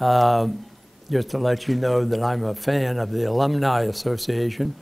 Um, just to let you know that I'm a fan of the Alumni Association.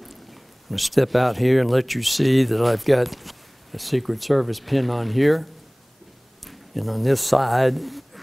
I'm going to step out here and let you see that I've got a Secret Service pin on here. And on this side,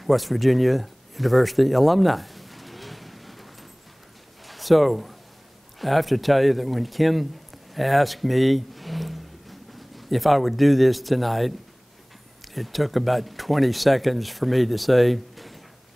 West Virginia University alumni. So I have to tell you that when Kim asked me if I would do this tonight, it took about 20 seconds for me to say,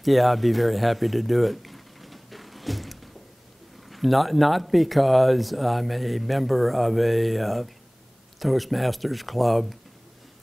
yeah, I'd be very happy to do it. Not, not because I'm a member of a uh, Toastmasters club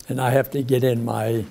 and I have to get in my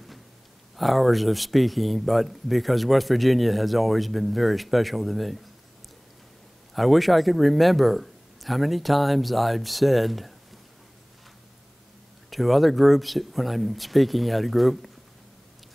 hours of speaking, but because West Virginia has always been very special to me. I wish I could remember how many times I've said to other groups when I'm speaking at a group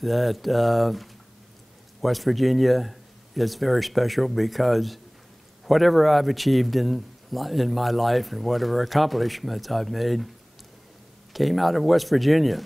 that uh, West Virginia is very special because whatever I've achieved in, in my life and whatever accomplishments I've made came out of West Virginia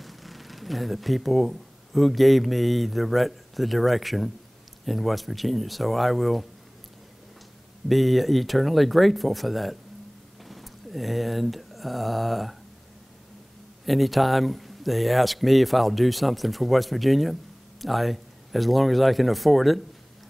and the people who gave me the, the direction in West Virginia. So I will be eternally grateful for that. And uh, anytime they ask me if I'll do something for West Virginia, I as long as I can afford it,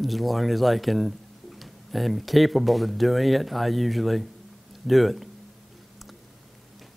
as long as I can am capable of doing it, I usually do it.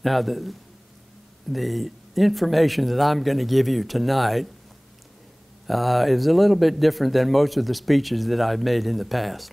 Now, the, the information that I'm going to give you tonight uh, is a little bit different than most of the speeches that I've made in the past.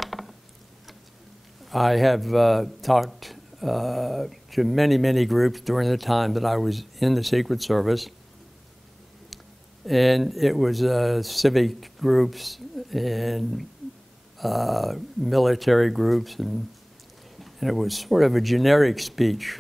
I have uh, talked uh, to many, many groups during the time that I was in the Secret Service and it was uh, civic groups and uh, military groups, and, and it was sort of a generic speech.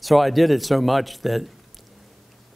So I did it so much that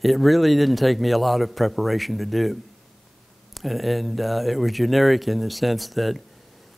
it really didn't take me a lot of preparation to do. And, and uh, it was generic in the sense that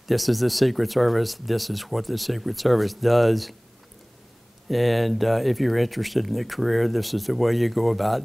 this is the Secret Service, this is what the Secret Service does, and uh, if you're interested in a career, this is the way you go about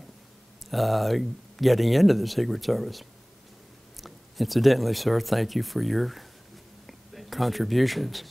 uh, getting into the Secret Service. Incidentally, sir, thank you for your you, contributions.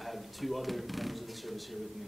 I have two other members of the service here with me.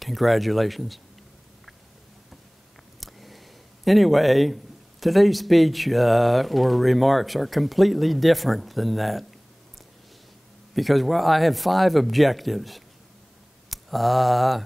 Congratulations. Anyway, today's speech uh, or remarks are completely different than that because well, I have five objectives. Uh,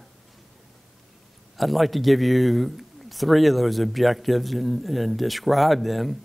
I'd like to give you three of those objectives and, and describe them,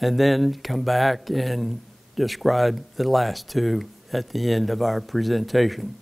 and then come back and describe the last two at the end of our presentation.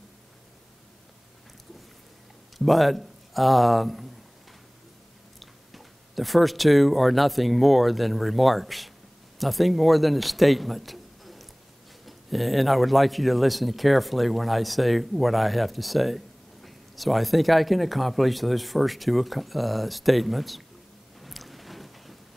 But um, the first two are nothing more than remarks, nothing more than a statement. And I would like you to listen carefully when I say what I have to say. So I think I can accomplish those first two uh, statements.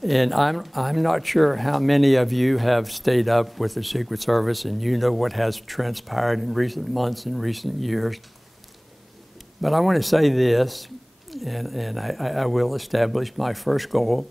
And I'm, I'm not sure how many of you have stayed up with the Secret Service and you know what has transpired in recent months and recent years. But I want to say this, and, and I, I will establish my first goal,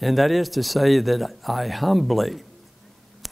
and that is to say that I humbly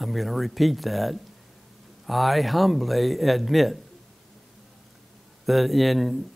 I'm going to repeat that. I humbly admit that in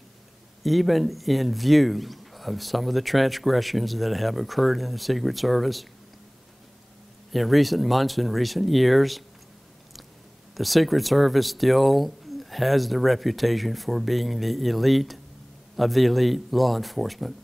even in view of some of the transgressions that have occurred in the Secret Service in recent months and recent years, the Secret Service still has the reputation for being the elite of the elite law enforcement.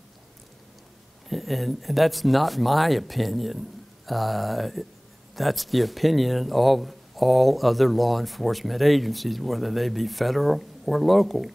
And, and that's not my opinion. Uh, that's the opinion of all other law enforcement agencies, whether they be federal or local.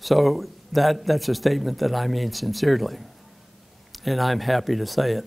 So that, that's a statement that I mean sincerely, and I'm happy to say it.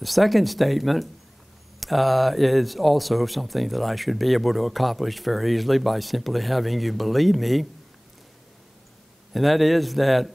The second statement uh, is also something that I should be able to accomplish very easily by simply having you believe me, and that is that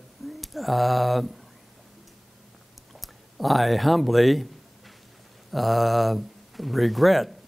uh, I humbly uh, regret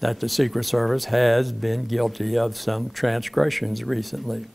that the Secret Service has been guilty of some transgressions recently.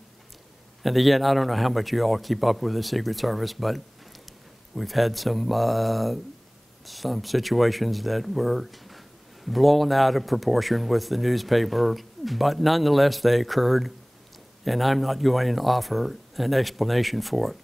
And again, I don't know how much you all keep up with the Secret Service, but We've had some, uh, some situations that were blown out of proportion with the newspaper, but nonetheless, they occurred, and I'm not going to offer an explanation for it.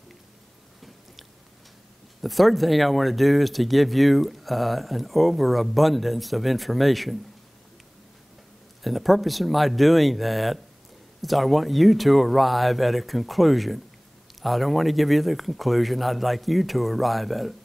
The third thing I want to do is to give you uh, an overabundance of information. And the purpose of my doing that is I want you to arrive at a conclusion. I don't want to give you the conclusion, I'd like you to arrive at it.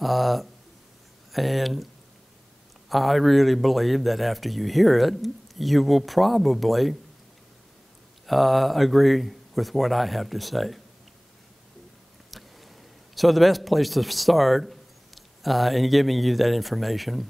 Uh, and I really believe that after you hear it, you will probably uh, agree with what I have to say. So the best place to start uh, in giving you that information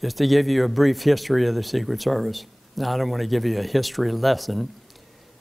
is to give you a brief history of the Secret Service. Now, I don't want to give you a history lesson,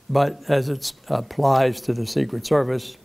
but as it applies to the Secret Service,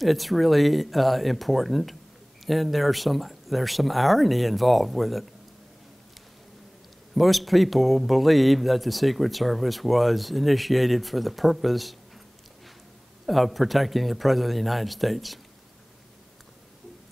it's really uh, important, and there's some, there's some irony involved with it. Most people believe that the Secret Service was initiated for the purpose of protecting the President of the United States.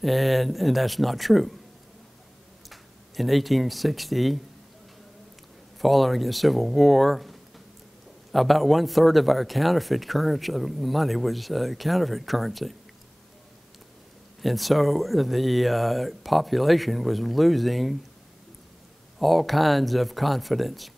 And, and that's not true. In 1860, following the Civil War, about one third of our counterfeit currency money was uh, counterfeit currency. And so the uh, population was losing all kinds of confidence.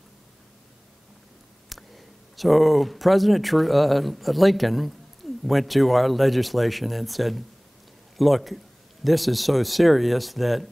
So President uh, Lincoln went to our legislation and said, look, this is so serious that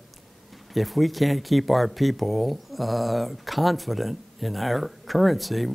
if we can't keep our people uh, confident in our currency,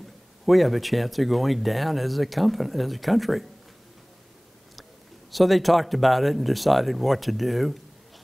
we have a chance of going down as a, company, as a country. So they talked about it and decided what to do.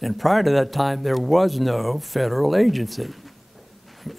And prior to that time, there was no federal agency.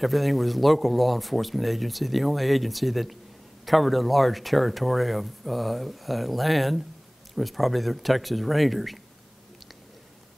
Everything was local law enforcement agency. The only agency that covered a large territory of uh, uh, land was probably the Texas Rangers.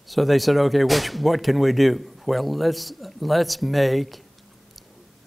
So they said, okay, what, what can we do? Well, let's, let's make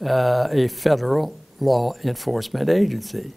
uh, a federal law enforcement agency.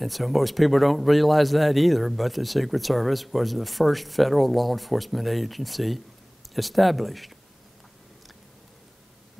And so most people don't realize that either, but the Secret Service was the first federal law enforcement agency established.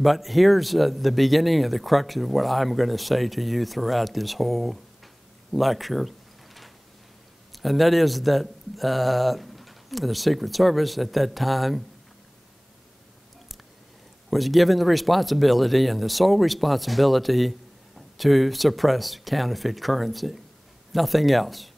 But here's uh, the beginning of the crux of what I'm going to say to you throughout this whole lecture. And that is that uh, the Secret Service at that time was given the responsibility and the sole responsibility to suppress counterfeit currency. Nothing else.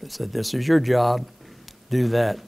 They said, this is your job, do that.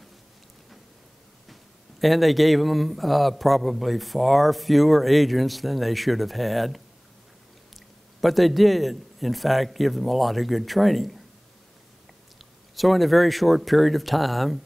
And they gave them uh, probably far fewer agents than they should have had. But they did, in fact, give them a lot of good training. So in a very short period of time,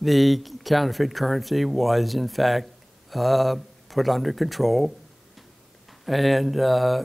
the counterfeit currency was, in fact, uh, put under control. And, uh,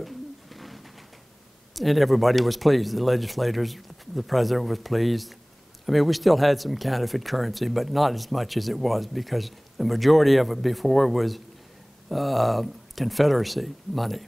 and everybody was pleased. The legislators, the president was pleased. I mean, we still had some counterfeit currency, but not as much as it was because the majority of it before was uh, Confederacy money.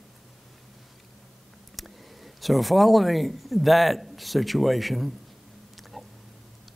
So following that situation,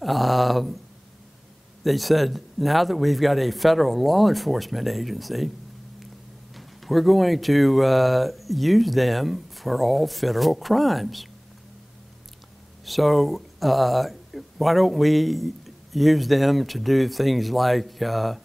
uh, they said, now that we've got a federal law enforcement agency, we're going to uh, use them for all federal crimes. So uh, why don't we use them to do things like uh,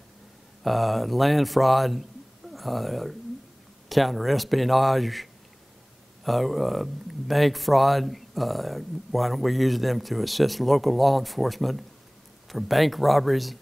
uh, land fraud, uh, counter espionage, uh, uh, bank fraud? Uh, why don't we use them to assist local law enforcement for bank robberies?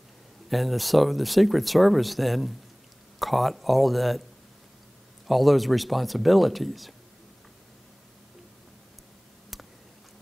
And so the Secret Service then caught all that, all those responsibilities.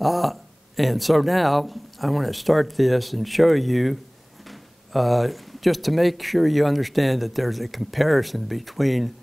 Uh, and so now I want to start this and show you, uh, just to make sure you understand that there's a comparison between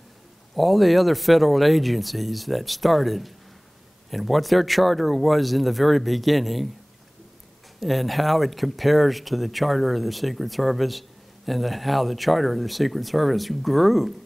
all the other federal agencies that started and what their charter was in the very beginning and how it compares to the charter of the Secret Service and the, how the charter of the Secret Service grew.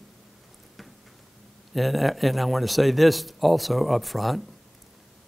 And, and I want to say this also up front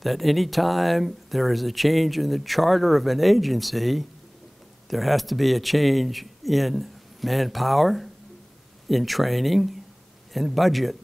that anytime there is a change in the charter of an agency, there has to be a change in manpower, in training, and budget.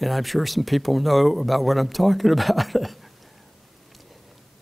And I'm sure some people know about what I'm talking about.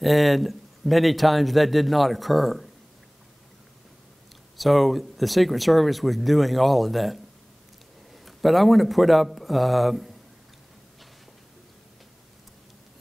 and many times that did not occur. So the Secret Service was doing all of that. But I want to put up, uh,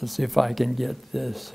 let's see if I can get this.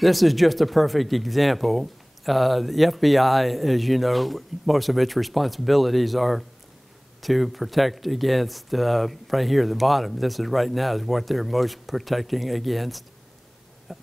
This is just a perfect example. Uh, the FBI, as you know, most of its responsibilities are to protect against, uh, right here at the bottom, this is right now, is what they're most protecting against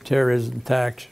terrorism attacks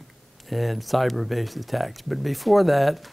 and cyber-based attacks. But before that,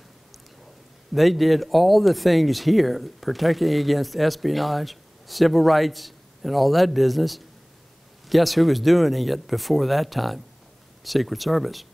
they did all the things here, protecting against espionage, civil rights, and all that business. Guess who was doing it before that time? Secret Service.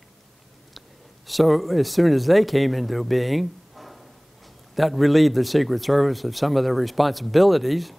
So as soon as they came into being, that relieved the Secret Service of some of their responsibilities,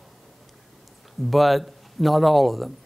but not all of them.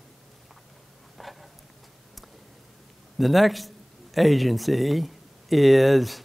The next agency is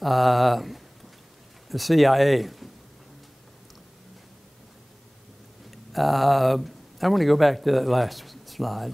uh, the CIA. Uh, I want to go back to that last slide.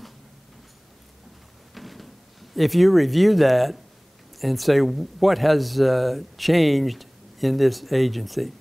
If you review that and say, what has uh, changed in this agency?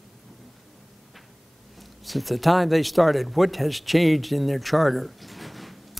Since the time they started, what has changed in their charter?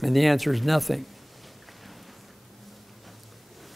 And the answer is nothing.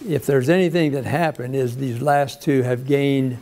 If there's anything that happened is these last two have gained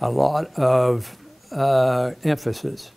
a lot of uh, emphasis,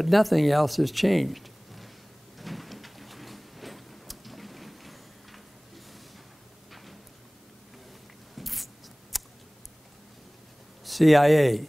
but nothing else has changed. CIA.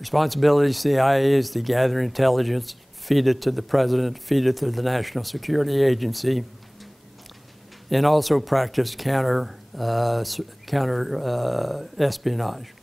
Responsibility CIA is to gather intelligence, feed it to the president, feed it to the National Security Agency, and also practice counter, uh, counter uh, espionage.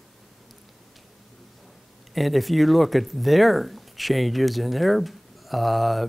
And if you look at their changes in their uh,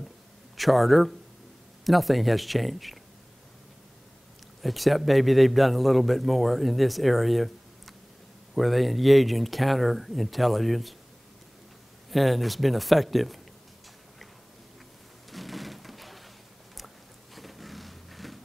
charter, nothing has changed. Except maybe they've done a little bit more in this area where they engage in counterintelligence, and it's been effective.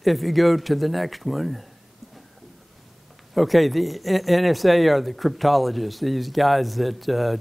If you go to the next one, okay, the NSA are the cryptologists, these guys that uh,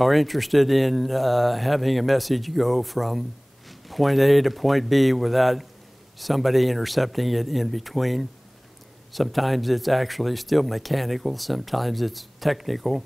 are interested in uh, having a message go from point A to point B without somebody intercepting it in between. Sometimes it's actually still mechanical, sometimes it's technical.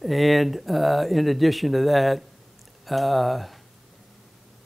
And uh, in addition to that, uh,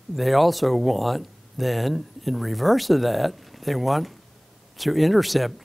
they also want then, in reverse of that, they want to intercept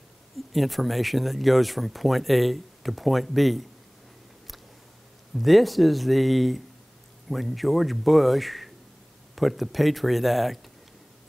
information that goes from point A to point B. This is the, when George Bush put the Patriot Act,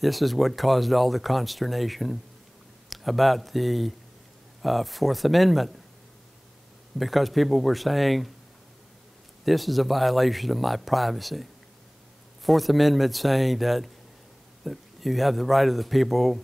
this is what caused all the consternation about the uh, Fourth Amendment because people were saying, this is a violation of my privacy. Fourth Amendment saying that, that you have the right of the people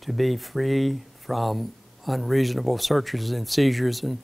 to be free from unreasonable searches and seizures and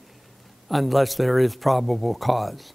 unless there is probable cause.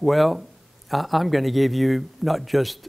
Well, I'm going to give you not just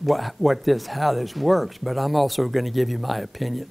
what, what this, how this works, but I'm also going to give you my opinion.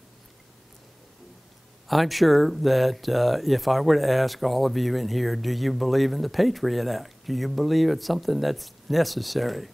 I'm sure that uh, if I were to ask all of you in here, do you believe in the Patriot Act? Do you believe it's something that's necessary?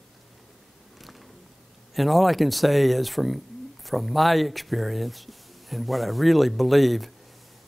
And all I can say is from, from my experience and what I really believe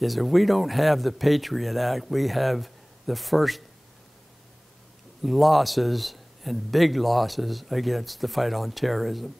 is if we don't have the Patriot Act, we have the first losses and big losses against the fight on terrorism.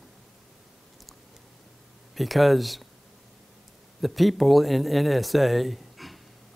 Because the people in NSA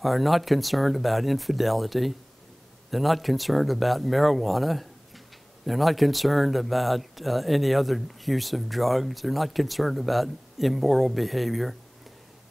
are not concerned about infidelity. They're not concerned about marijuana. They're not concerned about uh, any other use of drugs. They're not concerned about immoral behavior.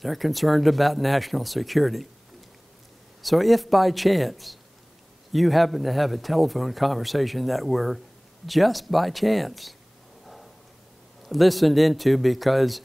They're concerned about national security. So if by chance you happen to have a telephone conversation that were just by chance listened into because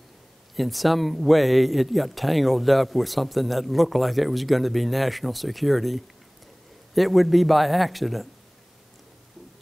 in some way it got tangled up with something that looked like it was going to be national security, it would be by accident.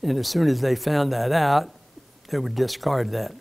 And as soon as they found that out, they would discard that.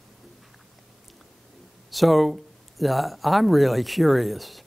So I'm really curious.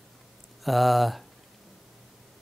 Uh,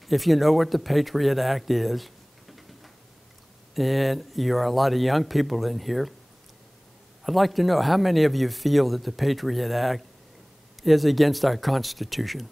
if you know what the Patriot Act is, and you're a lot of young people in here, I'd like to know how many of you feel that the Patriot Act is against our Constitution?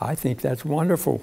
I think that's wonderful.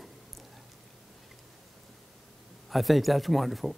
I think that's wonderful.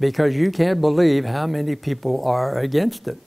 Because you can't believe how many people are against it.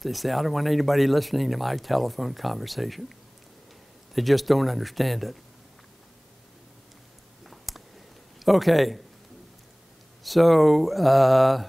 They say, I don't want anybody listening to my telephone conversation. They just don't understand it. Okay, so uh,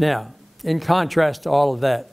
now, in contrast to all of that,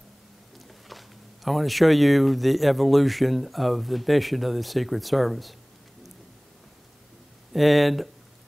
I want to show you the evolution of the mission of the Secret Service. And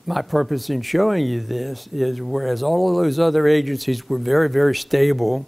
my purpose in showing you this is whereas all of those other agencies were very, very stable,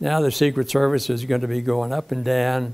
now the Secret Service is going to be going up and down,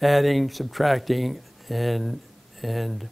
adding, subtracting, and, and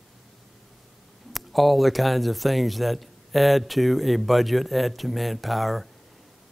all the kinds of things that add to a budget, add to manpower,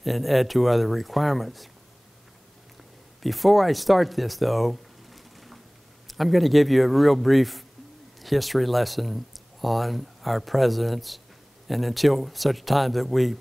and add to other requirements. Before I start this, though, I'm going to give you a real brief history lesson on our presidents, and until such time that we,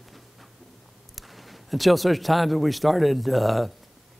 until such time that we started uh,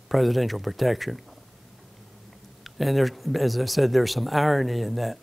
presidential protection. And there's, as I said, there's some irony in that.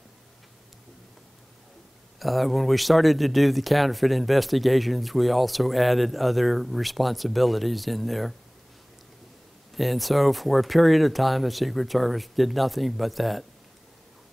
Uh, when we started to do the counterfeit investigations, we also added other responsibilities in there. And so for a period of time, the Secret Service did nothing but that.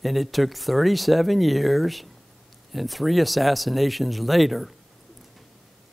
And it took 37 years and three assassinations later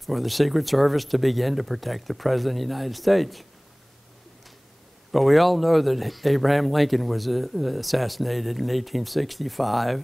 for the Secret Service to begin to protect the President of the United States. But we all know that Abraham Lincoln was uh, assassinated in 1865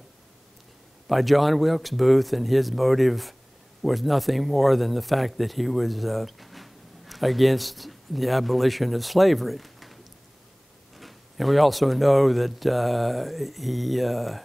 by John Wilkes Booth, and his motive was nothing more than the fact that he was uh, against the abolition of slavery. And we also know that uh, he uh,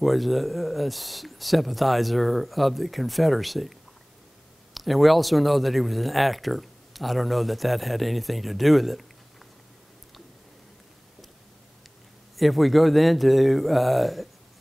was a, a sympathizer of the Confederacy. And we also know that he was an actor. I don't know that that had anything to do with it. If we go then to uh,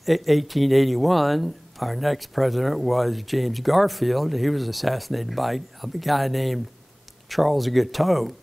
1881, our next president was James Garfield. He was assassinated by a guy named Charles Guiteau.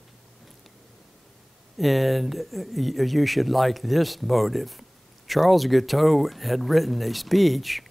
And uh, you should like this motive. Charles Guiteau had written a speech,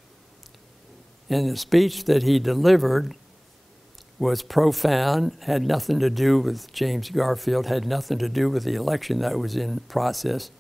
and the speech that he delivered was profound, had nothing to do with James Garfield, had nothing to do with the election that was in process.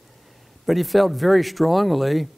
But he felt very strongly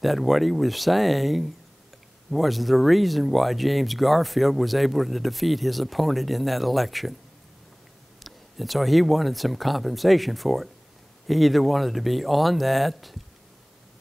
that what he was saying was the reason why James Garfield was able to defeat his opponent in that election. And so he wanted some compensation for it. He either wanted to be on that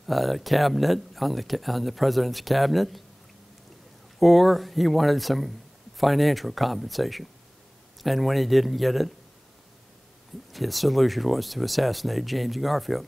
uh, cabinet, on the, on the president's cabinet, or he wanted some financial compensation. And when he didn't get it, his solution was to assassinate James Garfield.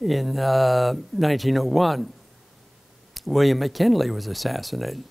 In uh, 1901, William McKinley was assassinated.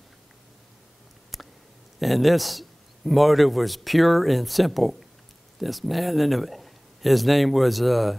And this motive was pure and simple. This man, his name was uh,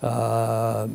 uh,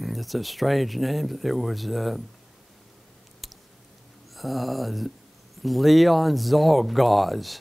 it's a strange name. It was uh, uh, Leon Czolgosz.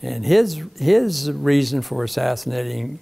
And his, his reason for assassinating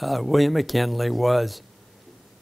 uh, William McKinley was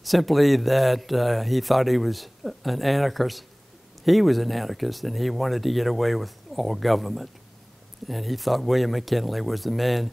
simply that uh, he thought he was an anarchist. He was an anarchist and he wanted to get away with all government. And he thought William McKinley was the man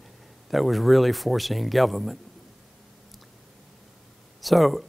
that was really forcing government. So,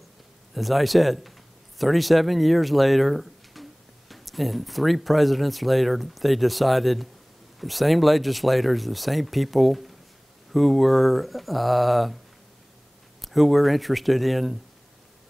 as I said, 37 years later, and three presidents later, they decided, the same legislators, the same people who were, uh, who were interested in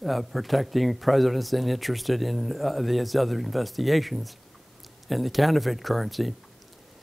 uh, protecting presidents and interested in uh, these other investigations and the counterfeit currency,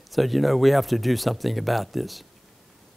said, you know, we have to do something about this.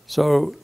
So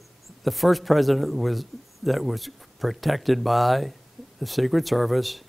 the first president was, that was protected by the Secret Service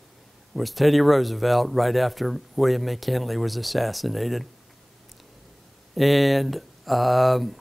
was Teddy Roosevelt right after William McKinley was assassinated. And um,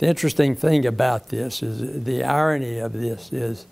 the interesting thing about this is the irony of this is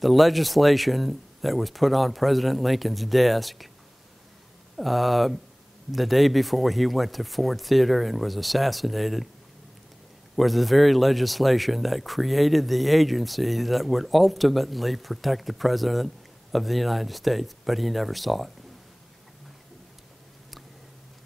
the legislation that was put on President Lincoln's desk uh, the day before he went to Ford Theater and was assassinated was the very legislation that created the agency that would ultimately protect the President of the United States, but he never saw it.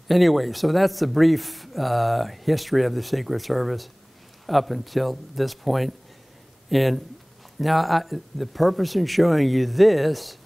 Anyway, so that's the brief uh, history of the Secret Service up until this point. And now, I, the purpose in showing you this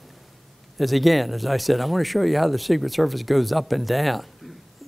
is again, as I said, I want to show you how the Secret Service goes up and down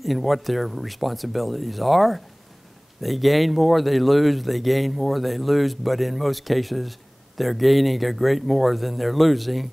in what their responsibilities are they gain more, they lose, they gain more, they lose, but in most cases, they're gaining a great more than they're losing.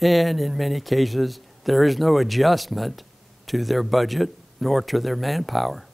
And in many cases, there is no adjustment to their budget nor to their manpower.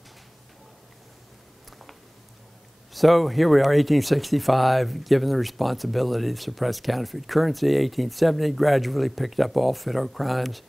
So here we are, 1865, given the responsibility to suppress counterfeit currency. 1870, gradually picked up all federal crimes.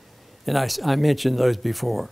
And I, I mentioned those before.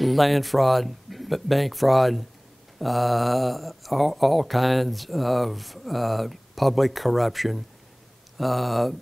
Land fraud, bank fraud, uh, all, all, kinds of uh, public corruption, uh,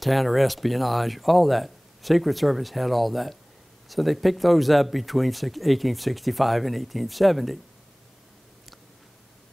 counter espionage, all that. Secret Service had all that. So they picked those up between 1865 and 1870.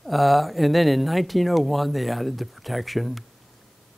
Uh, and then in 1901, they added the protection.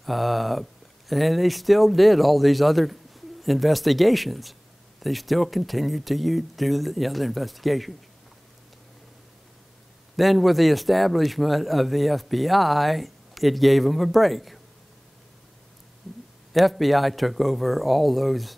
Uh, and they still did all these other investigations. They still continued to do the other investigations. Then with the establishment of the FBI, it gave them a break. FBI took over all those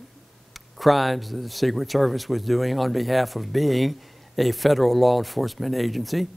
crimes that the Secret Service was doing on behalf of being a federal law enforcement agency.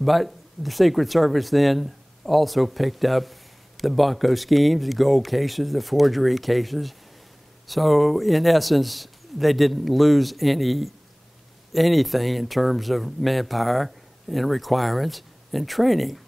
But the Secret Service then also picked up the bunco schemes, the gold cases, the forgery cases. So in essence, they didn't lose any anything in terms of manpower and requirements and training.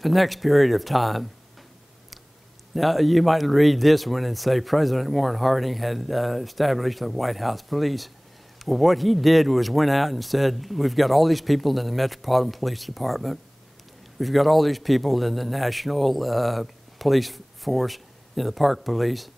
The next period of time. Now, you might read this one and say President Warren Harding had uh, established the White House Police. Well, what he did was went out and said, we've got all these people in the Metropolitan Police Department. We've got all these people in the National uh, Police Force, in the Park Police.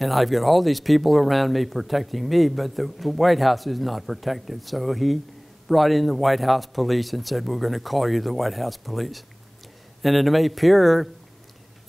And I've got all these people around me protecting me, but the, the White House is not protected. So he brought in the White House police and said, we're going to call you the White House police. And it may appear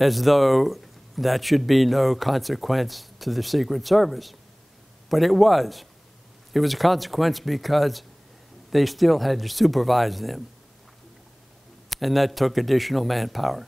as though that should be no consequence to the Secret Service. But it was. It was a consequence because they still had to supervise them. And that took additional manpower.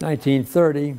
1930,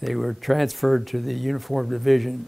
they were transferred to the Uniform Division.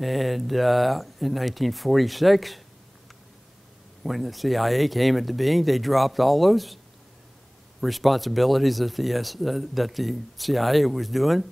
And uh, in 1946, when the CIA came into being, they dropped all those responsibilities that the, uh, that the CIA was doing,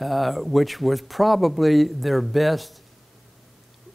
uh, which was probably their best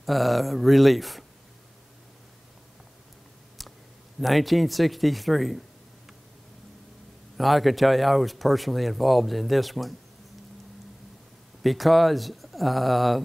uh, relief. 1963. Now, I can tell you I was personally involved in this one because uh,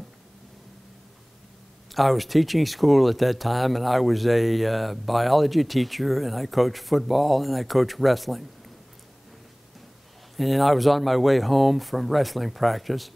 I was teaching school at that time and I was a uh, biology teacher and I coached football and I coached wrestling. And I was on my way home from wrestling practice.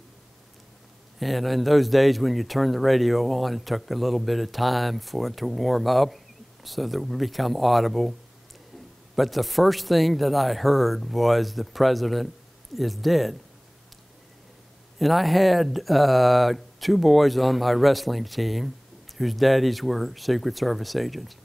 And in those days when you turned the radio on, it took a little bit of time for it to warm up so that it would become audible. But the first thing that I heard was the president is dead. And I had uh, two boys on my wrestling team whose daddies were Secret Service agents.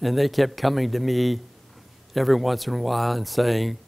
And they kept coming to me every once in a while and saying,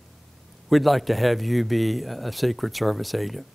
We'd like to have you be a Secret Service agent.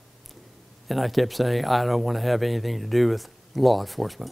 And I kept saying, I don't want to have anything to do with law enforcement.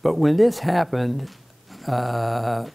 But when this happened, uh,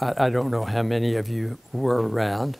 I, I don't know how many of you were around,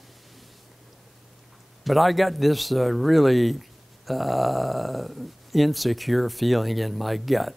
but I got this uh, really uh, insecure feeling in my gut.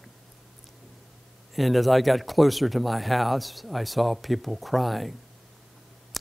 And as I got closer to my house, I saw people crying.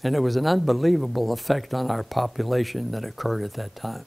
And it was an unbelievable effect on our population that occurred at that time.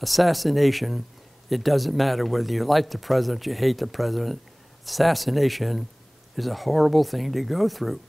Assassination, it doesn't matter whether you like the president, you hate the president, assassination is a horrible thing to go through.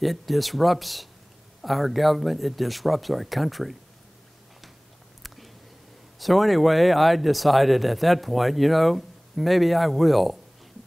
It disrupts our government, it disrupts our country. So, anyway, I decided at that point, you know, maybe I will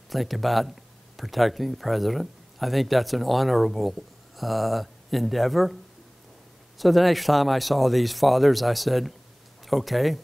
think about protecting the president. I think that's an honorable uh, endeavor. So, the next time I saw these fathers, I said, okay,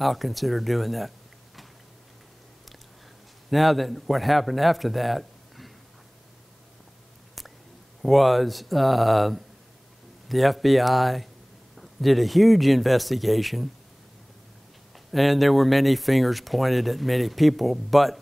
I'll consider doing that. Now, then, what happened after that was uh, the FBI did a huge investigation, and there were many fingers pointed at many people, but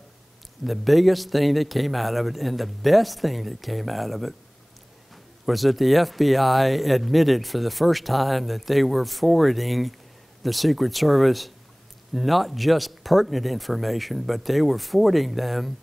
the biggest thing that came out of it, and the best thing that came out of it, was that the FBI admitted for the first time that they were forwarding the Secret Service not just pertinent information, but they were forwarding them.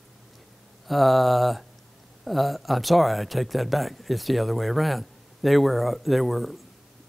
Uh, uh, I'm sorry, I take that back. It's the other way around. They were uh, they were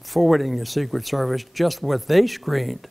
forwarding the Secret Service just what they screened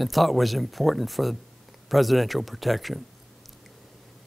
and thought was important for presidential protection.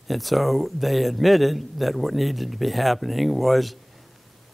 And so they admitted that what needed to be happening was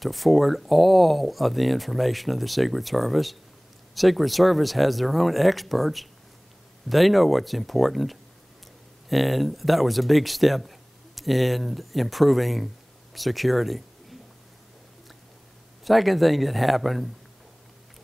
to forward all of the information of the Secret Service. Secret Service has their own experts they know what's important, and that was a big step in improving security. Second thing that happened,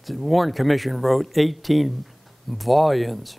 the Warren Commission wrote 18 volumes.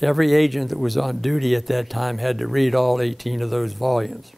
Every agent that was on duty at that time had to read all 18 of those volumes.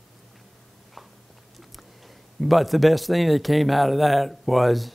But the best thing that came out of that was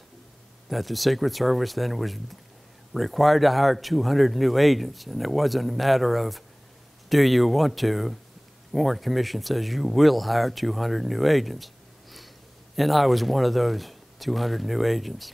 that the Secret Service then was required to hire 200 new agents. And it wasn't a matter of, do you want to? Warren Commission says you will hire 200 new agents. And I was one of those 200 new agents.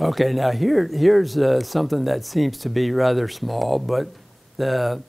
Okay, now here, here's uh, something that seems to be rather small, but the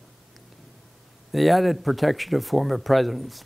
the added protection of former presidents.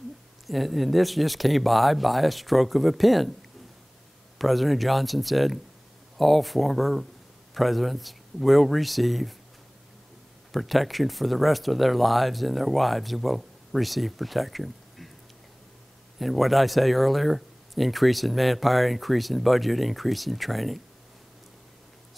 And, and, this just came by by a stroke of a pen. President Johnson said all former presidents will receive protection for the rest of their lives, and their wives will receive protection. And what I say earlier increase in manpower, increase in budget, increase in training.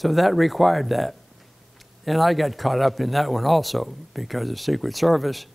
So that required that. And I got caught up in that one also because the Secret Service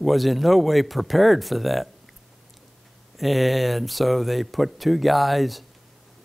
was in no way prepared for that. And so they put two guys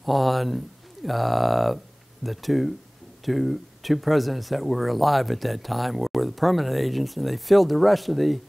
on uh, the two, two, two presidents that were alive at that time were, were the permanent agents, and they filled the rest of the,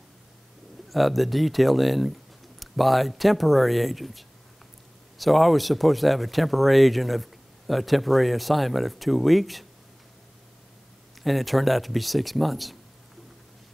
uh, the detail in by temporary agents. So I was supposed to have a temporary agent of a temporary assignment of two weeks, and it turned out to be six months.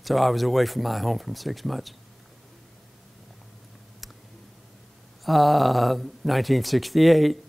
So I was away from my home for six months. Uh, 1968,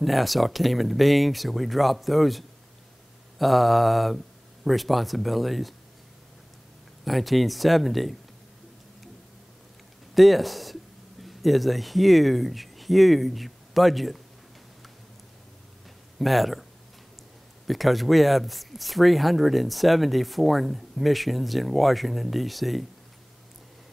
Nassau came into being, so we dropped those uh, responsibilities. 1970. This is a huge, huge budget matter because we have 370 foreign missions in Washington, D.C.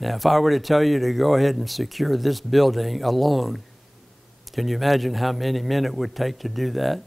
Now, if I were to tell you to go ahead and secure this building alone, can you imagine how many men it would take to do that?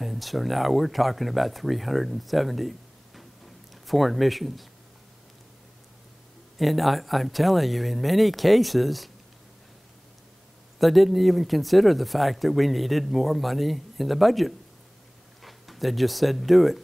And so now we're talking about 370 foreign missions. And I, I'm telling you, in many cases, they didn't even consider the fact that we needed more money in the budget. They just said, do it.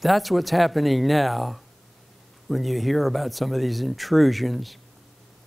That's what's happening now when you hear about some of these intrusions.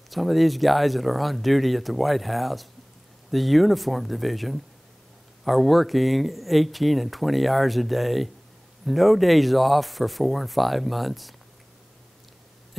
Some of these guys that are on duty at the White House, the uniform division, are working 18 and 20 hours a day, no days off for four and five months,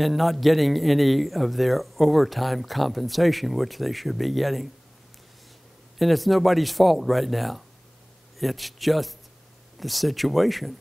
and not getting any of their overtime compensation, which they should be getting. And it's nobody's fault right now. It's just the situation.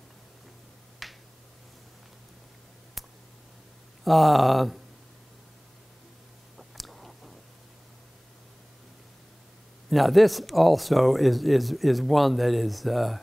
Uh, now, this also is, is, is one that is, uh,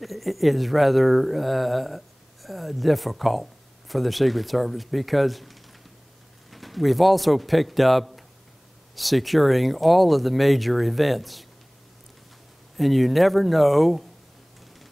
is rather uh, uh, difficult for the Secret Service because we've also picked up securing all of the major events. And you never know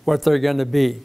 what they're going to be.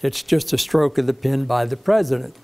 It's just a stroke of the pen by the president.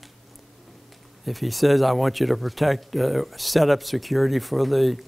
If he says, I want you to protect, uh, set up security for the,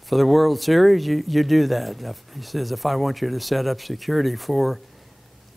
for the World Series, you, you do that. If he says, if I want you to set up security for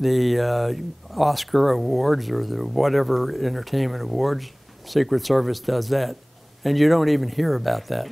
the uh, Oscar awards or the whatever entertainment awards, Secret Service does that. And you don't even hear about that.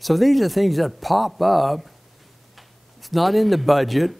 So these are things that pop up. It's not in the budget.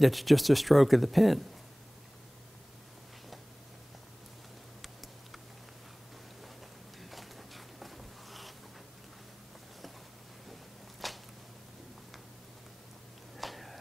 It's just a stroke of the pen.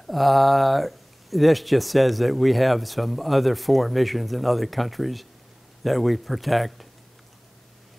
Uh, this just says that we have some other foreign missions in other countries that we protect.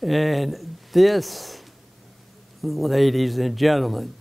And this, ladies and gentlemen,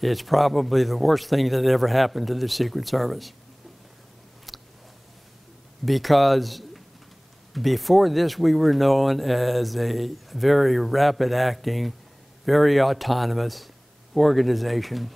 is probably the worst thing that ever happened to the Secret Service. Because before this, we were known as a very rapid acting, very autonomous organization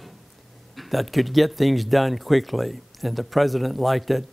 that could get things done quickly. And the president liked it,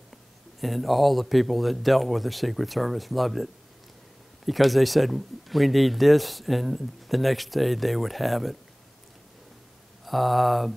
and all the people that dealt with the Secret Service loved it. Because they said, we need this, and the next day they would have it. Uh,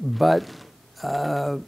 but uh,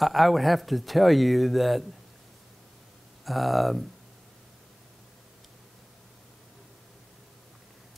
I, I, would have to tell you that um,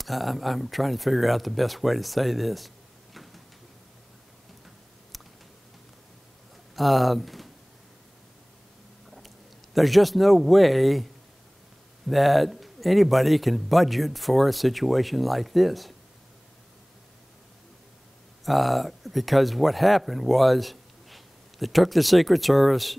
I'm, I'm trying to figure out the best way to say this. Um, there's just no way that anybody can budget for a situation like this. Uh, because what happened was they took the Secret Service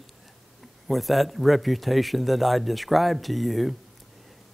with that reputation that I described to you,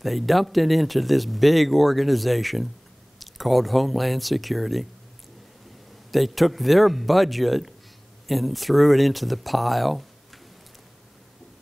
they dumped it into this big organization called Homeland Security. They took their budget and threw it into the pile.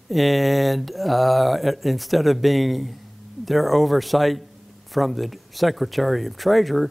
And uh, instead of being their oversight from the Secretary of Treasury,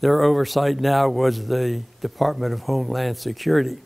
their oversight now was the Department of Homeland Security.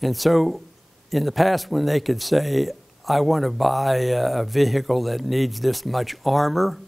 And so in the past, when they could say, I want to buy a vehicle that needs this much armor.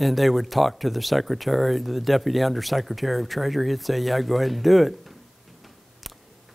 And they would talk to the secretary, the deputy undersecretary of treasury. He'd say, yeah, go ahead and do it.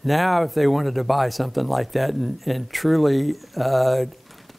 Now, if they wanted to buy something like that and, and truly uh,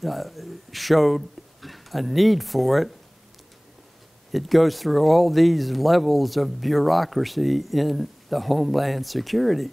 uh, showed a need for it, it goes through all these levels of bureaucracy in the Homeland Security.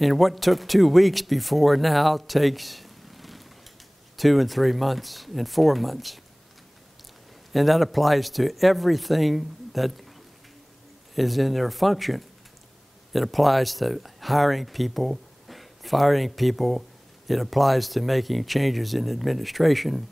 And what took two weeks before now takes two and three months and four months. And that applies to everything that is in their function. It applies to hiring people, firing people. It applies to making changes in administration.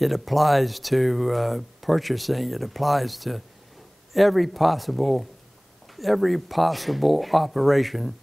It applies to uh, purchasing. It applies to every possible, every possible operation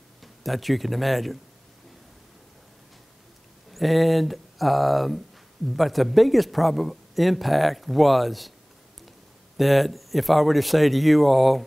that you can imagine. And, um, but the biggest problem, impact was that if I were to say to you all,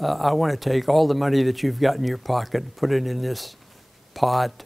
uh, I want to take all the money that you've got in your pocket and put it in this pot,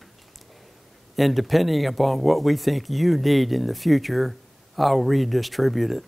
and depending upon what we think you need in the future, I'll redistribute it.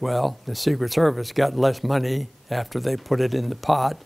Well, the Secret Service got less money after they put it in the pot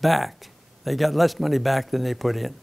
back. They got less money back than they put in.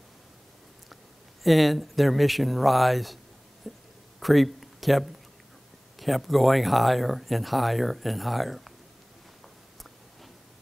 And their mission rise, creep, kept, kept going higher and higher and higher.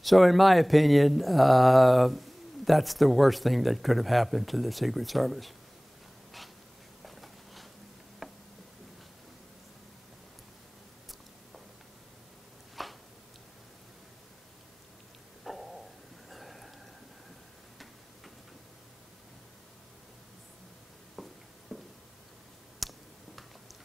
So, in my opinion, uh, that's the worst thing that could have happened to the Secret Service.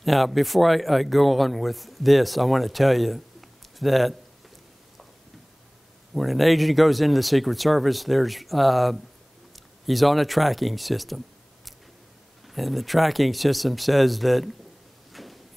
Now, before I, I go on with this, I want to tell you that when an agent goes into the Secret Service, there's uh, he's on a tracking system, and the tracking system says that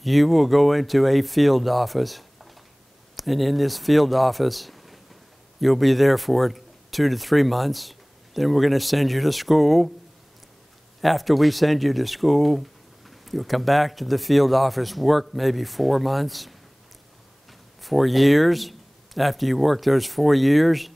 you will go into a field office, and in this field office, you'll be there for two to three months. Then we're going to send you to school. After we send you to school, You'll come back to the field office, work maybe four months, four years. After you work those four years,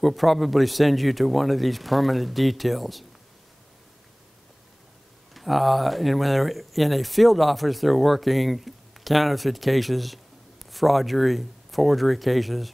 we'll probably send you to one of these permanent details. Uh, and when they're in a field office, they're working counterfeit cases, forgery, forgery cases.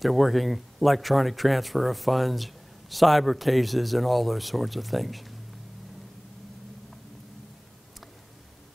They're working electronic transfer of funds, cyber cases, and all those sorts of things.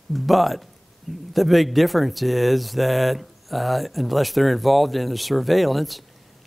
But the big difference is that uh, unless they're involved in the surveillance,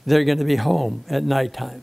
they're going to be home at nighttime.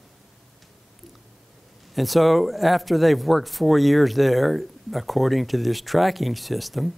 And so after they've worked four years there, according to this tracking system,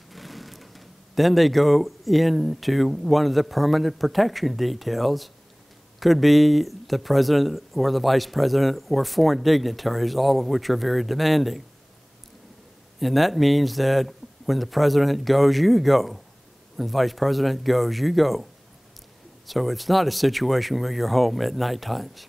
then they go into one of the permanent protection details. Could be the president or the vice president or foreign dignitaries, all of which are very demanding. And that means that when the president goes, you go. When the vice president goes, you go. So it's not a situation where you're home at night times.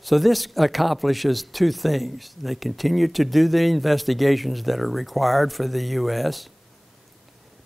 So this accomplishes two things. They continue to do the investigations that are required for the U.S.,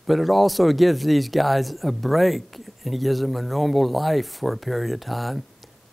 but it also gives these guys a break and it gives them a normal life for a period of time,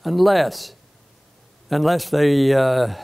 unless, unless they uh,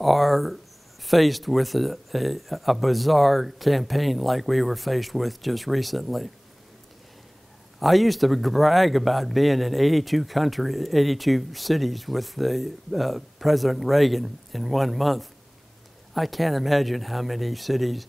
are faced with a, a, a, bizarre campaign like we were faced with just recently. I used to brag about being in 82 country, 82 cities with the uh, President Reagan in one month. I can't imagine how many cities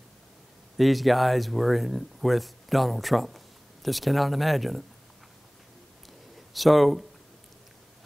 these guys were in with Donald Trump. Just cannot imagine it. So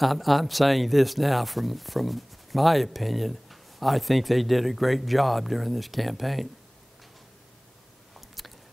I'm, I'm saying this now from, from my opinion I think they did a great job during this campaign.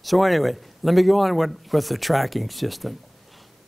So anyway, let me go on with, with the tracking system.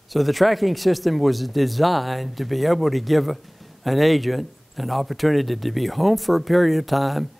So the tracking system was designed to be able to give an agent an opportunity to be home for a period of time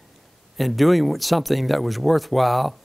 and doing something that was worthwhile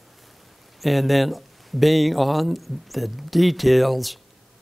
and then being on the details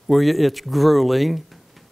where it's grueling,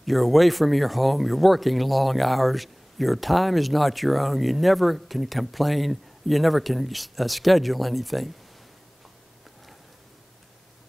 you're away from your home, you're working long hours, your time is not your own. You never can complain. You never can uh, schedule anything.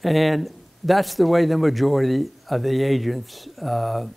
And that's the way the majority of the agents uh,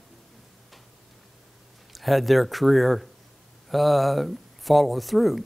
had their career uh, follow through.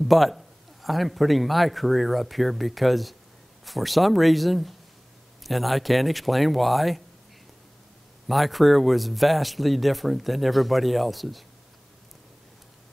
But I'm putting my career up here because for some reason, and I can't explain why, my career was vastly different than everybody else's.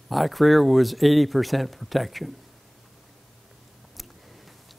My career was 80% protection.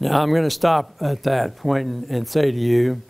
Now I'm going to stop at that point and, say to you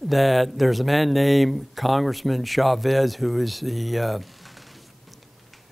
that there's a man named Congressman Chaffetz who is the uh,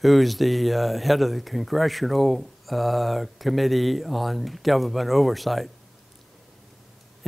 who is the uh, head of the Congressional uh, Committee on Government Oversight.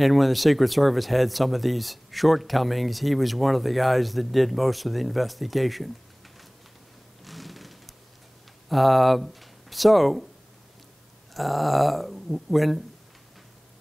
And when the Secret Service had some of these shortcomings, he was one of the guys that did most of the investigation. Uh, so, uh, when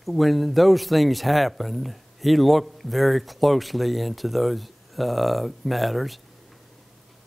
when those things happened, he looked very closely into those uh, matters.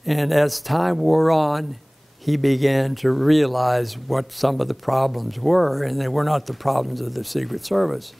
And as time wore on, he began to realize what some of the problems were, and they were not the problems of the Secret Service.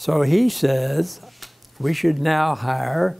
So he says we should now hire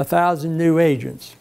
a thousand new agents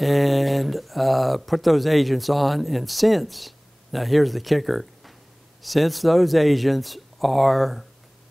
and uh, put those agents on. And since, now here's the kicker, since those agents are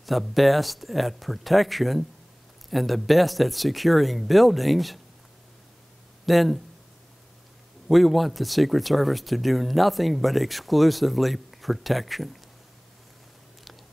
the best at protection and the best at securing buildings, then we want the Secret Service to do nothing but exclusively protection.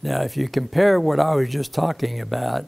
Now, if you compare what I was just talking about,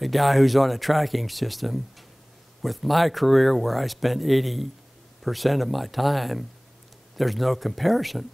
a guy who's on a tracking system, with my career where I spent 80% of my time, there's no comparison.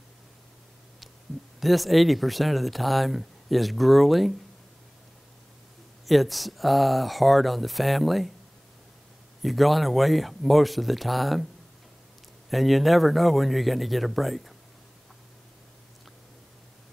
This 80% of the time is grueling. It's uh, hard on the family. You're gone away most of the time, and you never know when you're going to get a break.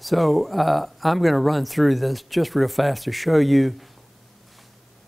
So uh, I'm going to run through this just real fast to show you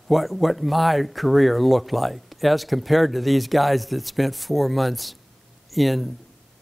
what, what my career looked like as compared to these guys that spent four months in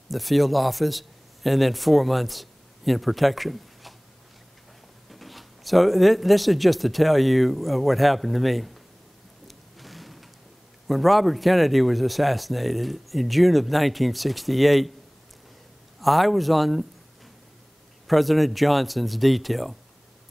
the field office and then four months in protection. So th this is just to tell you uh, what happened to me. When Robert Kennedy was assassinated in June of 1968, I was on President Johnson's detail.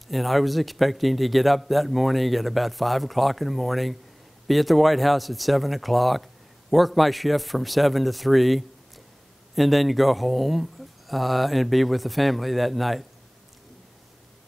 And I was expecting to get up that morning at about 5 o'clock in the morning, be at the White House at 7 o'clock, work my shift from 7 to 3, and then go home uh, and be with the family that night.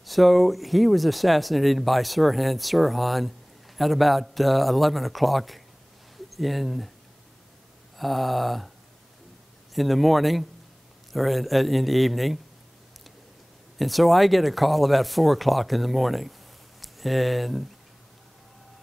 So he was assassinated by Sirhan Sirhan at about uh, 11 o'clock in, uh, in the morning or in, in the evening. And so I get a call about 4 o'clock in the morning. And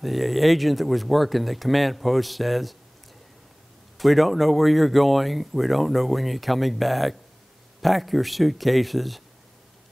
the agent that was working the command post says, We don't know where you're going. We don't know when you're coming back. Pack your suitcases.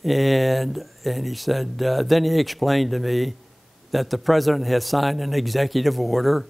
And, and he said, uh, Then he explained to me that the president has signed an executive order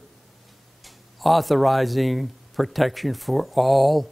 authorizing protection for all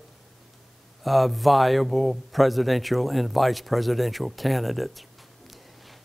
uh, viable presidential and vice presidential candidates.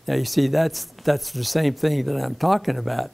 Now you see, that's, that's the same thing that I'm talking about.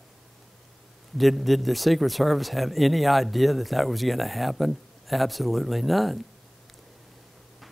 Did, did the Secret Service have any idea that that was going to happen? Absolutely none.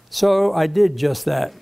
So I did just that.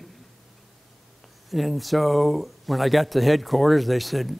And so when I got to headquarters, they said,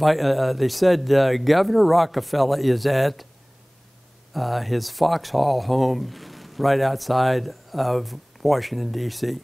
uh, they said uh, Governor Rockefeller is at uh, his Foxhall home right outside of Washington, D.C.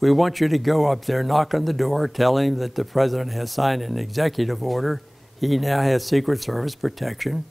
We want you to go up there, knock on the door, tell him that the president has signed an executive order. He now has Secret Service protection.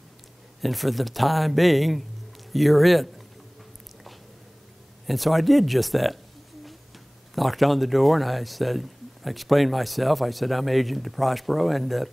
And for the time being, you're it. And so I did just that. Knocked on the door and I said, I explained myself. I said, I'm Agent DeProspero and uh,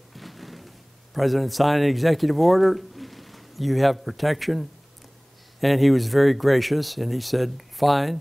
President signed an executive order. You have protection. And he was very gracious and he said, Fine,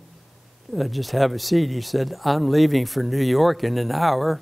uh, just have a seat. He said, I'm leaving for New York in an hour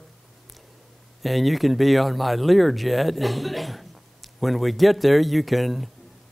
and you can be on my Learjet. And when we get there, you can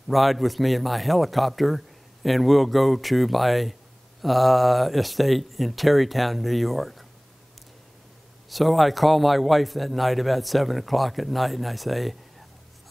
ride with me in my helicopter and we'll go to my uh, estate in Tarrytown, New York. So I call my wife that night about 7 o'clock at night and I say,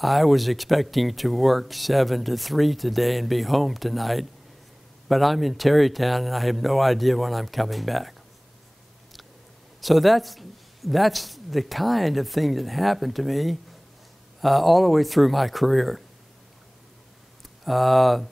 I was expecting to work 7 to 3 today and be home tonight, but I'm in Tarrytown and I have no idea when I'm coming back. So that's, that's the kind of thing that happened to me uh, all the way through my career. Uh,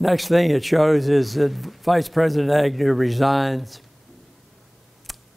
next thing it shows is that Vice President Agnew resigns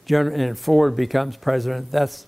and Ford becomes president. That's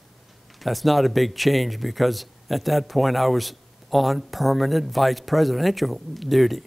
that's not a big change because at that point I was on permanent vice presidential duty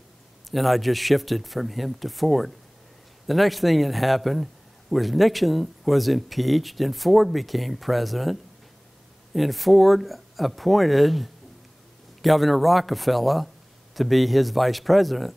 and I just shifted from him to Ford. The next thing that happened was Nixon was impeached and Ford became president and Ford appointed Governor Rockefeller to be his vice president.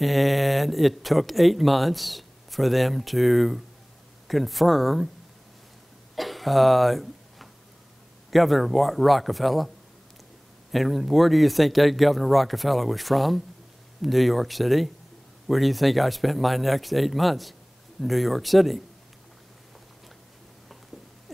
And it took eight months for them to confirm uh, Governor Rockefeller. And where do you think that Governor Rockefeller was from? New York City. Where do you think I spent my next eight months? New York City.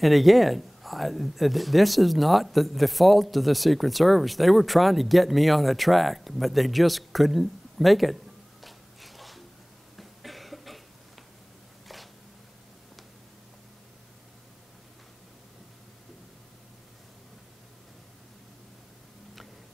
And again, I, th- this is not the, the fault of the Secret Service. They were trying to get me on a track, but they just couldn't make it.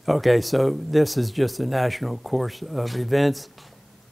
Okay, so this is just a national course of events.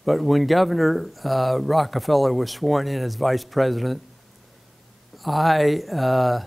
But when Governor uh, Rockefeller was sworn in as vice president, I uh,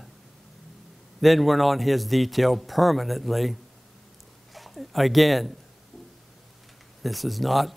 then went on his detail permanently. Again, this is not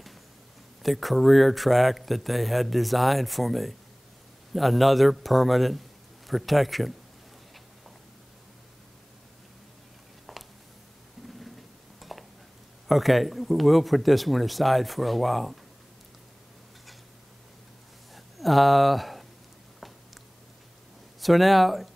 the career track that they had designed for me. Another permanent protection. Okay, we'll put this one aside for a while. Uh, so now,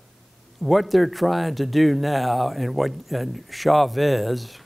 what they're trying to do now, and what and Chaffetz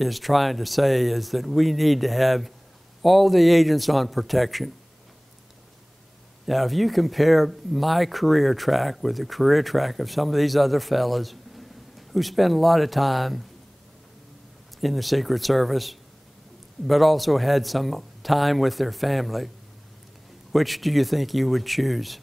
is trying to say, is that we need to have all the agents on protection. Now, if you compare my career track with the career track of some of these other fellows who spend a lot of time in the Secret Service, but also had some time with their family, which do you think you would choose?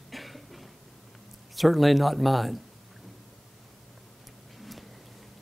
Certainly not mine.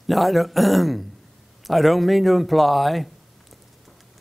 Now, I don't, I don't mean to imply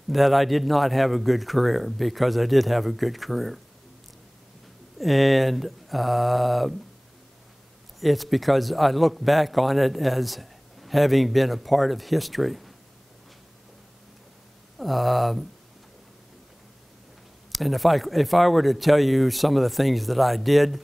that I did not have a good career, because I did have a good career. And uh, it's because I look back on it as having been a part of history. Um, and if I, if I were to tell you some of the things that I did,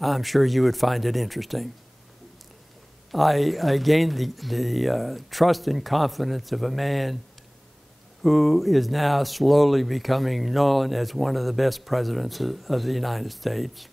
I'm sure you would find it interesting. I, I gained the, the uh, trust and confidence of a man who is now slowly becoming known as one of the best presidents of, of the United States.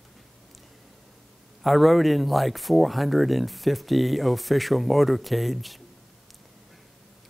I rode in like 450 official motorcades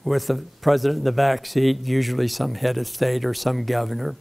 with the president in the back seat, usually some head of state or some governor.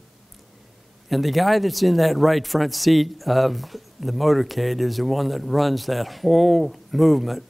And the guy that's in that right front seat of the motorcade is the one that runs that whole movement.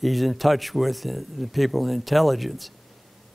He's in touch with the people in intelligence.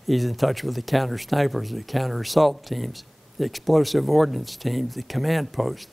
He's in touch with the counter snipers, the counter assault teams, the explosive ordnance teams, the command post.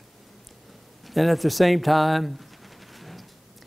And at the same time,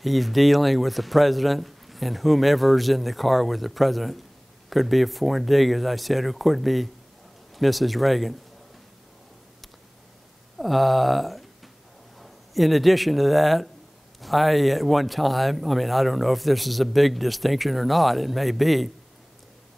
he's dealing with the president and whomever's in the car with the president. Could be a foreign dig, as I said, or could be Mrs. Reagan. Uh, in addition to that, I, at one time, I mean, I don't know if this is a big distinction or not, it may be.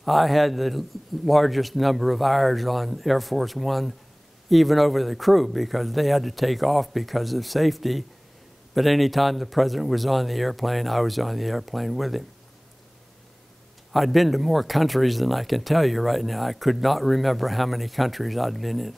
I had the largest number of hours on Air Force One, even over the crew, because they had to take off because of safety. But anytime the president was on the airplane, I was on the airplane with him. I'd been to more countries than I can tell you right now. I could not remember how many countries I'd been in.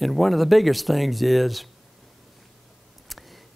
And one of the biggest things is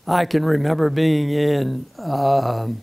I can remember being in um,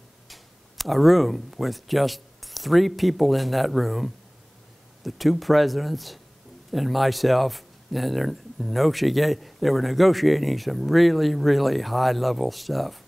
a room with just three people in that room the two presidents and myself, and they're negotiating, they were negotiating some really, really high level stuff.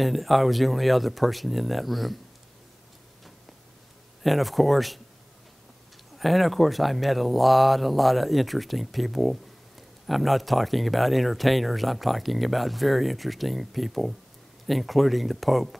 And I was the only other person in that room. And of course, and of course, I met a lot, a lot of interesting people. I'm not talking about entertainers, I'm talking about very interesting people, including the Pope.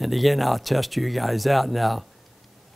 And again, I'll test you guys out now.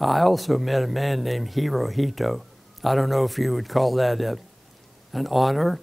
I also met a man named Hirohito. I don't know if you would call that a, an honor.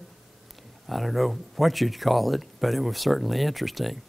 I don't know what you'd call it, but it was certainly interesting.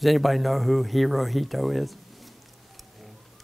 Does anybody know who Hirohito is?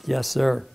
Yes, sir.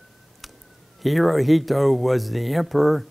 Hirohito was the emperor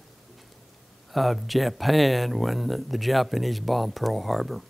of Japan when the, Japanese bombed Pearl Harbor.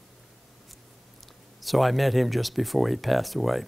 So I met him just before he passed away.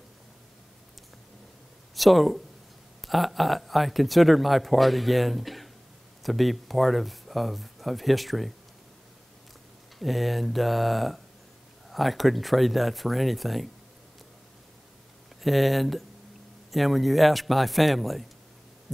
So I, I, I considered my part again to be part of, of, of history. And uh, I couldn't trade that for anything. And, and when you ask my family,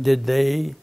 did they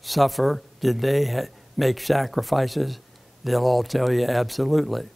suffer? Did they make sacrifices? They'll all tell you absolutely.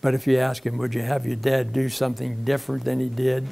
But if you ask them, would you have your dad do something different than he did?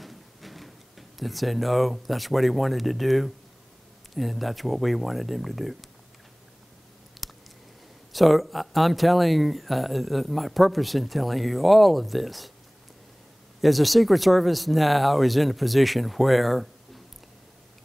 They'd say, no, that's what he wanted to do, and that's what we wanted him to do. So I'm telling, uh, uh, my purpose in telling you all of this is the Secret Service now is in a position where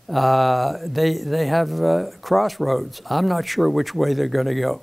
uh, they, they have uh, crossroads. I'm not sure which way they're going to go.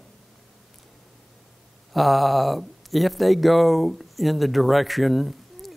Uh, if they go in the direction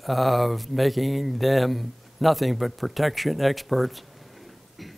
of making them nothing but protection experts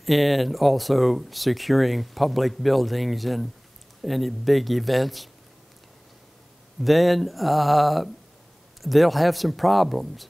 and also securing public buildings and any big events, then uh, they'll have some problems.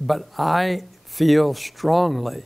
But I feel strongly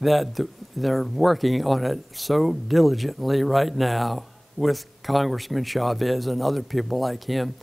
that th- they're working on it so diligently right now with Congressman Chaffetz and other people like him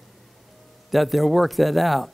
that they'll work that out.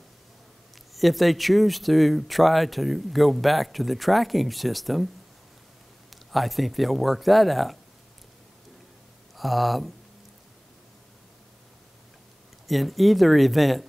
If they choose to try to go back to the tracking system, I think they'll work that out. Um, in either event,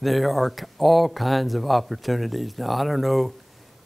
there are all kinds of opportunities. Now, I don't know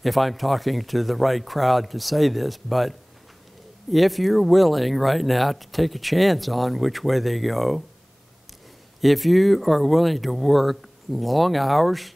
if I'm talking to the right crowd to say this, but if you're willing right now to take a chance on which way they go, if you are willing to work long hours,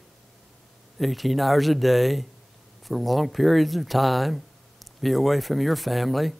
18 hours a day, for long periods of time, be away from your family,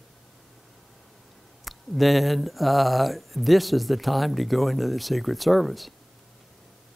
then uh, this is the time to go into the Secret Service,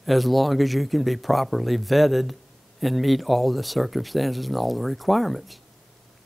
as long as you can be properly vetted and meet all the circumstances and all the requirements.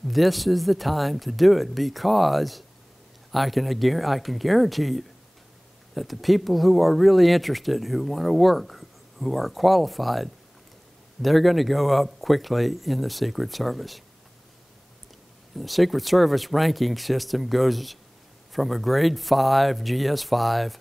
This is the time to do it because I can, I can guarantee you that the people who are really interested, who want to work, who are qualified, they're going to go up quickly in the Secret Service. And the Secret Service ranking system goes from a grade 5 GS5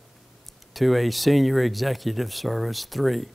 to a senior executive service 3,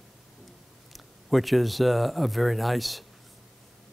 which is uh, a very nice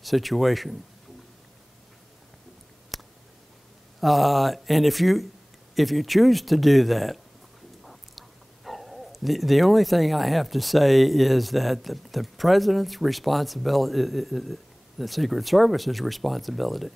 situation. Uh, and if you if you choose to do that, the, the only thing I have to say is that the, the president's responsibility, the Secret Service's responsibility,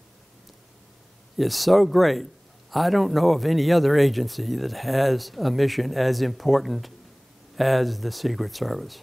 is so great. I don't know of any other agency that has a mission as important as the Secret Service.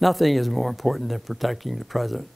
Nothing is more important than protecting the president.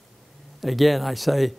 Again, I say,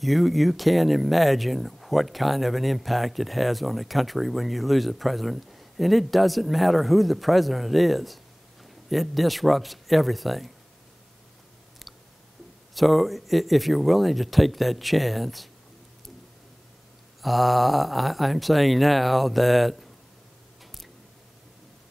you, you can't imagine what kind of an impact it has on a country when you lose a president. And it doesn't matter who the president is, it disrupts everything. So if you're willing to take that chance, uh, I, I'm saying now that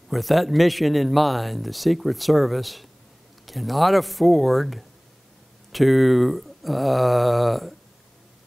with that mission in mind, the Secret Service cannot afford to uh,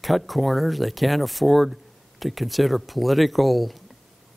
cut corners. They can't afford to consider political,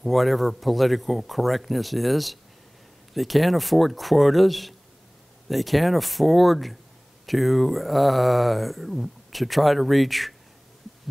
whatever political correctness is. They can't afford quotas. They can't afford to uh, to try to reach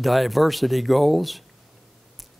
diversity goals.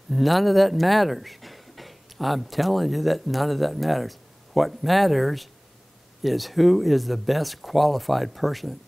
None of that matters. I'm telling you that none of that matters. What matters is who is the best qualified person.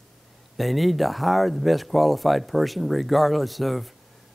They need to hire the best qualified person regardless of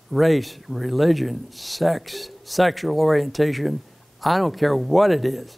race, religion, sex, sexual orientation. I don't care what it is.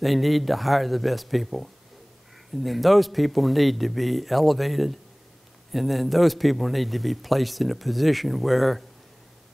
They need to hire the best people. And then those people need to be elevated, and then those people need to be placed in a position where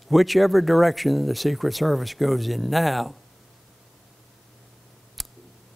whichever direction the Secret Service goes in now,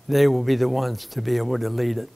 they will be the ones to be able to lead it.